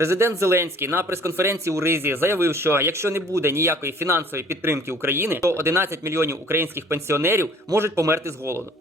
Президент Зеленський на прес-конференції у Ризі заявив, що якщо не буде ніякої фінансової підтримки України, то 11 мільйонів українських пенсіонерів можуть померти з голоду.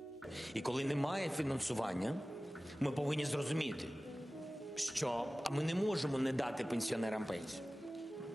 І коли немає фінансування, ми повинні зрозуміти, що а ми не можемо не дати пенсіонерам пенсію.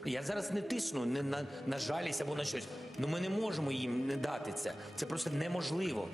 Я зараз не тисну не на, на жалість або на щось. Ну ми не можемо їм не дати це. Це просто неможливо.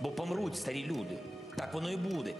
Бо помруть старі люди. Так воно і буде.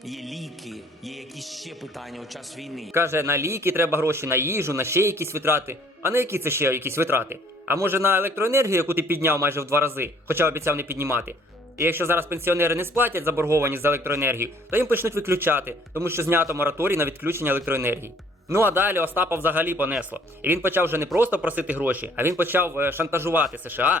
Є ліки, є якісь ще питання у час війни. Каже, на ліки треба гроші, на їжу, на ще якісь витрати. А на які це ще якісь витрати? А може на електроенергію, яку ти підняв майже в два рази, хоча обіцяв не піднімати. І якщо зараз пенсіонери не сплатять заборгованість за електроенергію, то їм почнуть виключати, тому що знято мораторій на відключення електроенергії. Ну а далі Остапа взагалі понесло. І він почав вже не просто просити гроші, а він почав е, шантажувати США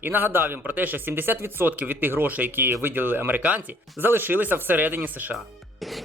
і нагадав їм про те, що 70% від тих грошей, які виділили американці, залишилися всередині США.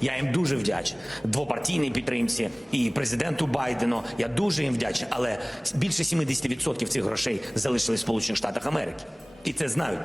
Я їм дуже вдячний. Двопартійній підтримці і президенту Байдену. Я дуже їм вдячний. Але більше 70% цих грошей залишили в Сполучених Штатах Америки. І це знають.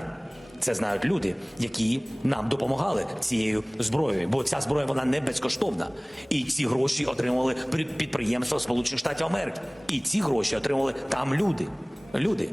Це знають люди, які нам допомагали цією зброєю, бо ця зброя вона не безкоштовна. І ці гроші отримували при- підприємства Сполучених Штатів Америки. І ці гроші отримували там люди. Люди.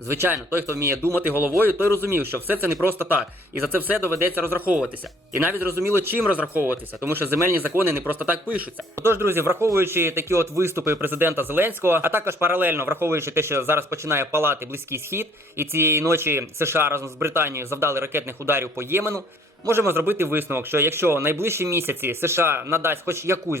Звичайно, той, хто вміє думати головою, той розумів, що все це не просто так, і за це все доведеться розраховуватися. І навіть зрозуміло, чим розраховуватися, тому що земельні закони не просто так пишуться. Отож, друзі, враховуючи такі от виступи президента Зеленського, а також паралельно враховуючи те, що зараз починає палати близький схід, і цієї ночі США разом з Британією завдали ракетних ударів по Ємену. Можемо зробити висновок, що якщо найближчі місяці США надасть хоч якусь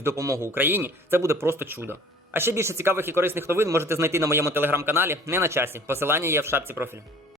допомогу Україні, це буде просто чудо. А ще більше цікавих і корисних новин можете знайти на моєму телеграм-каналі не на часі. Посилання є в шапці профілю.